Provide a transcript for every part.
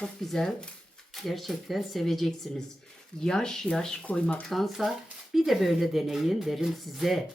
Çok güzel. Gerçekten seveceksiniz. Yaş yaş koymaktansa bir de böyle deneyin derim size.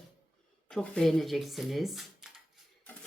Çok beğeneceksiniz.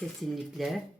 Kesinlikle.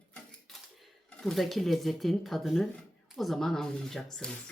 Buradaki lezzetin tadını o zaman anlayacaksınız.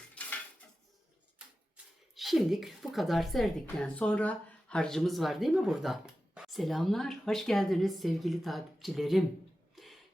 Şimdilik bu kadar serdikten sonra harcımız var değil mi burada? Selamlar, hoş geldiniz sevgili takipçilerim.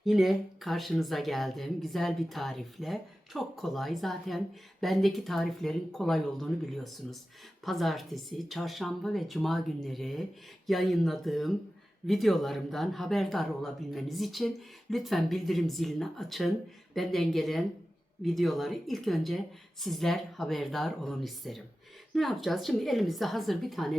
Yine karşınıza geldim güzel bir tarifle. Çok kolay zaten bendeki tariflerin kolay olduğunu biliyorsunuz. Pazartesi, çarşamba ve cuma günleri yayınladığım videolarımdan haberdar olabilmeniz için lütfen bildirim zilini açın. Benden gelen videoları ilk önce sizler haberdar olun isterim. Ne yapacağız? Şimdi elimizde hazır bir tane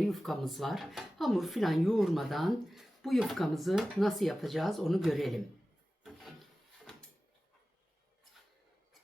yufkamız var. Hamur filan yoğurmadan bu yufkamızı nasıl yapacağız onu görelim.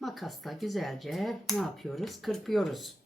Makasla güzelce ne yapıyoruz? Kırpıyoruz.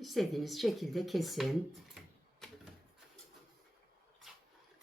İstediğiniz şekilde kesin.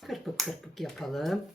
Kırpık kırpık yapalım.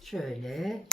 Şöyle.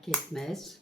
Fark etmez.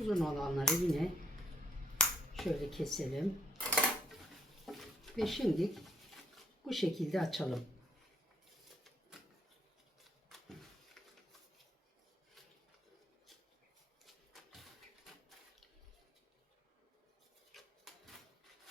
Uzun olanları yine şöyle keselim. Ve şimdi bu şekilde açalım.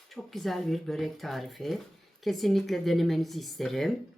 Çok güzel bir börek tarifi. Kesinlikle denemenizi isterim.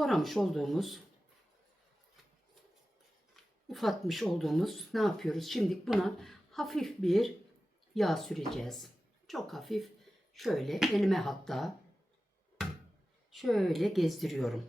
Doğramış olduğumuz ufatmış olduğumuz ne yapıyoruz? Şimdi buna hafif bir yağ süreceğiz. Çok hafif şöyle elime hatta şöyle gezdiriyorum.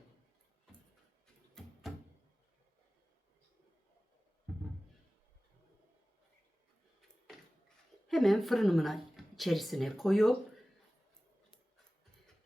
Hemen fırınımın içerisine koyup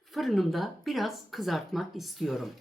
fırınımda biraz kızartmak istiyorum.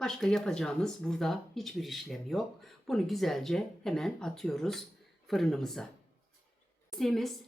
Başka yapacağımız burada hiçbir işlem yok. Bunu güzelce hemen atıyoruz fırınımıza. Kestiğimiz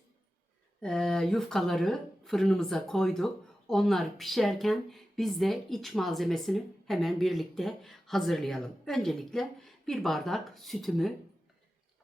e, yufkaları fırınımıza koyduk. Onlar pişerken biz de iç malzemesini hemen birlikte hazırlayalım. Öncelikle bir bardak sütümü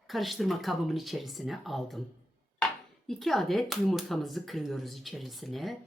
karıştırma kabımın içerisine aldım. 2 adet yumurtamızı kırıyoruz içerisine.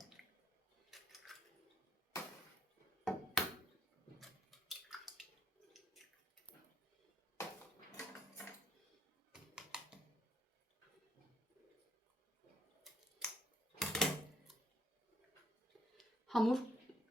Hamur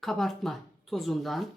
kabartma tozundan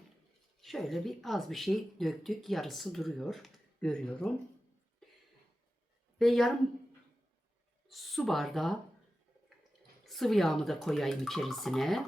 şöyle bir az bir şey döktük. Yarısı duruyor. Görüyorum. Ve yarım su bardağı sıvı yağımı da koyayım içerisine.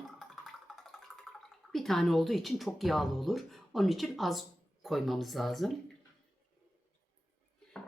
Bir tane olduğu için çok yağlı olur. Onun için az koymamız lazım.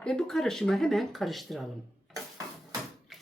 Ve bu karışımı hemen karıştıralım.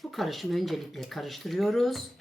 Bu karışımı öncelikle karıştırıyoruz.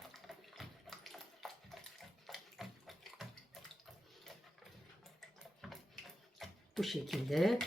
Bu şekilde.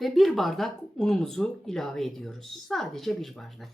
Ve bir bardak unumuzu ilave ediyoruz. Sadece bir bardak.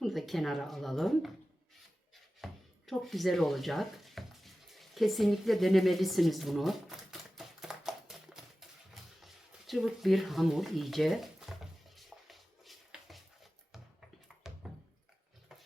Bunu da kenara alalım. Çok güzel olacak. Kesinlikle denemelisiniz bunu. Cıvık bir hamur iyice.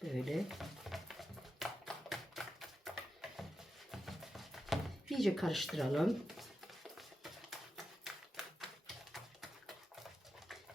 Böyle. İyice karıştıralım.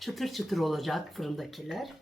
Çıtır çıtır olacak fırındakiler.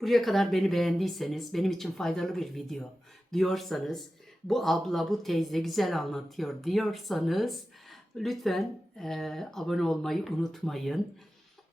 Buraya kadar beni beğendiyseniz, benim için faydalı bir video diyorsanız, bu abla, bu teyze güzel anlatıyor diyorsanız lütfen e, abone olmayı unutmayın.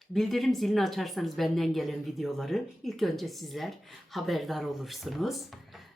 Bildirim zilini açarsanız benden gelen videoları ilk önce sizler haberdar olursunuz.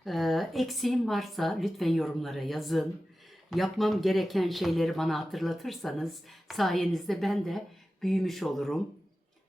Ee, eksiğim varsa lütfen yorumlara yazın. Yapmam gereken şeyleri bana hatırlatırsanız sayenizde ben de büyümüş olurum.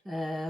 Ee,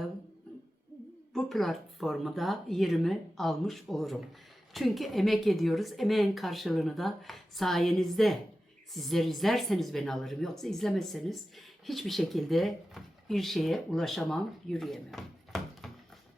bu platformda yerimi almış olurum. Çünkü emek ediyoruz. Emeğin karşılığını da sayenizde sizler izlerseniz beni alırım. Yoksa izlemezseniz hiçbir şekilde bir şeye ulaşamam, yürüyemem.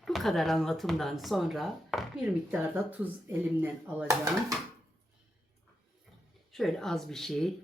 Bu kadar anlatımdan sonra bir miktar da tuz elimden alacağım. Şöyle az bir şey.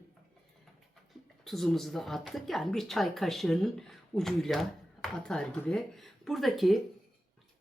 Tuzumuzu da attık. Yani bir çay kaşığının ucuyla atar gibi. Buradaki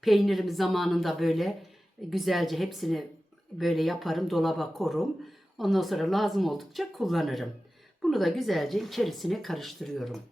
peynirimi zamanında böyle güzelce hepsini böyle yaparım, dolaba korum. Ondan sonra lazım oldukça kullanırım. Bunu da güzelce içerisine karıştırıyorum.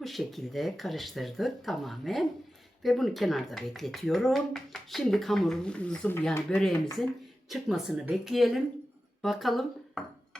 Bu şekilde karıştırdık tamamen ve bunu kenarda bekletiyorum. Şimdi hamurumuzun yani böreğimizin çıkmasını bekleyelim. Bakalım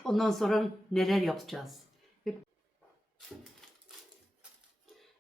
ondan sonra neler yapacağız.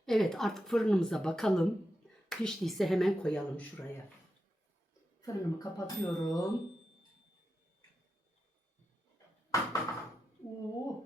Evet artık fırınımıza bakalım. Piştiyse hemen koyalım şuraya. Fırınımı kapatıyorum. Oo,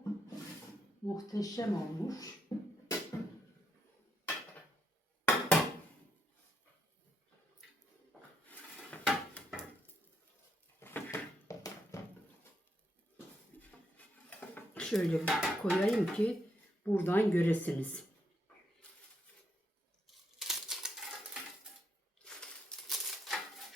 muhteşem olmuş. Şöyle koyayım ki buradan göresiniz.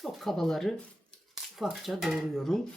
Çok kabaları ufakça doğruyorum.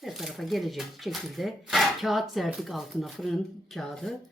Her tarafa gelecek şekilde kağıt serdik altına fırın kağıdı.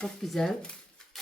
Çok güzel.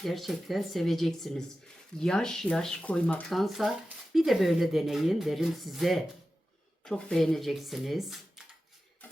Gerçekten seveceksiniz. Yaş yaş koymaktansa bir de böyle deneyin derim size. Çok beğeneceksiniz.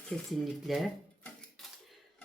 Kesinlikle.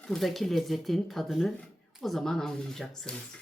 Buradaki lezzetin tadını o zaman anlayacaksınız.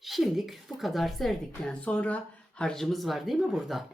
Şimdi bu kadar serdikten sonra harcımız var değil mi burada?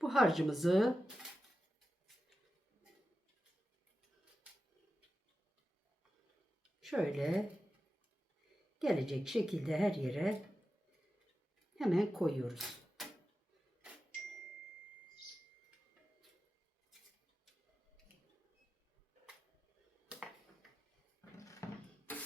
Bu harcımızı şöyle gelecek şekilde her yere hemen koyuyoruz.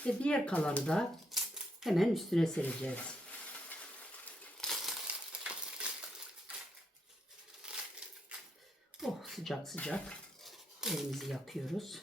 Ve diğer kalanı da hemen üstüne sereceğiz. Oh sıcak sıcak elimizi yakıyoruz.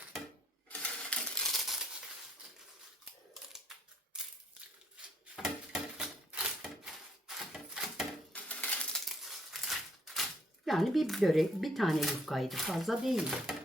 Yani bir börek, bir tane yufkaydı. Fazla değildi.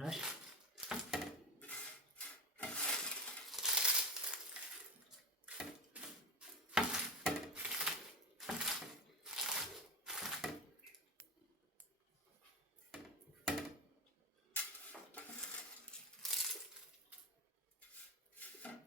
Sıçradılar.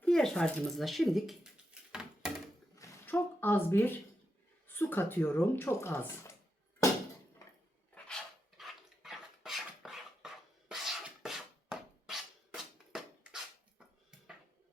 Diğer harcımızda şimdilik çok az bir su katıyorum. Çok az.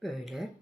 Böyle.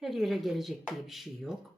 Her yere gelecek diye bir şey yok.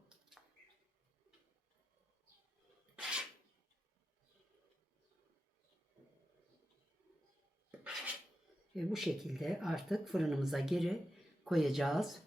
Ve bu şekilde artık fırınımıza geri koyacağız.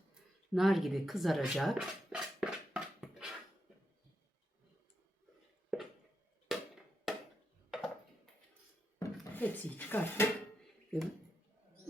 Nar gibi kızaracak. Hepsini çıkarttık.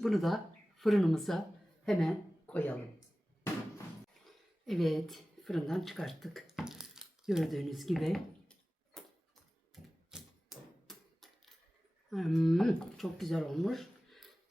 Bunu da fırınımıza hemen koyalım. Evet, fırından çıkarttık. Gördüğünüz gibi. Hmm, çok güzel olmuş.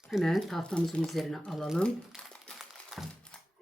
Hemen tahtamızın üzerine alalım.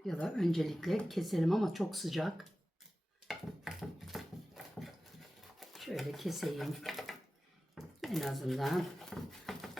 Ya da öncelikle keselim ama çok sıcak. Şöyle keseyim. En azından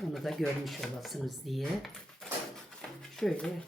onu da görmüş olasınız diye. Şöyle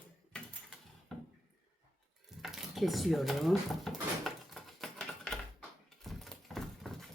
kesiyorum.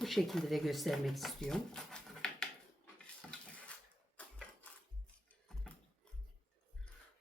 Bu şekilde de göstermek istiyorum.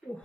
Oh.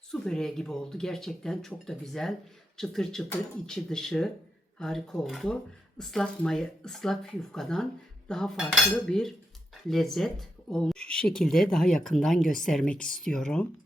Su böreği gibi oldu. Gerçekten çok da güzel. Çıtır çıtır içi dışı harika oldu. Islak maya, ıslak yufkadan daha farklı bir lezzet olmuş. Şu şekilde daha yakından göstermek istiyorum.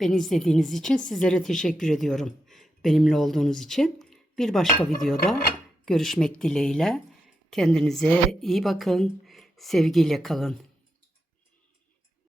Beni izlediğiniz için sizlere teşekkür ediyorum. Benimle olduğunuz için. Bir başka videoda görüşmek dileğiyle. Kendinize iyi bakın. Sevgiyle kalın.